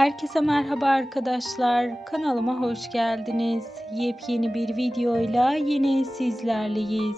Herkese merhaba arkadaşlar. Kanalıma hoş geldiniz. Yepyeni bir videoyla yine sizlerleyiz.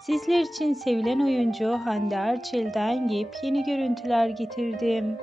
Sizler için sevilen oyuncu Hande Erçel'den yepyeni görüntüler getirdim.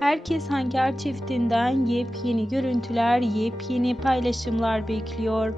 Herkes Hanker çiftinden yepyeni görüntüler, yepyeni paylaşımlar bekliyor.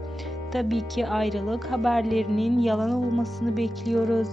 Tabii ki ayrılık haberlerinin yalan olmasını bekliyoruz.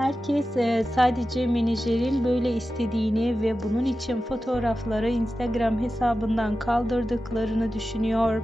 Herkes e, sadece menajerin böyle istediğini ve bunun için fotoğrafları Instagram hesabından kaldırdıklarını düşünüyor.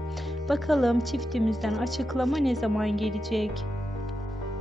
Bakalım çiftimizden açıklama ne zaman gelecek?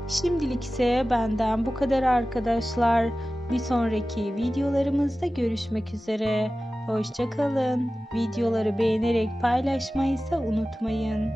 Şimdilik ise benden bu kadar arkadaşlar. Bir sonraki videolarımızda görüşmek üzere. Hoşçakalın. Videoları beğenerek paylaşmayı ise unutmayın.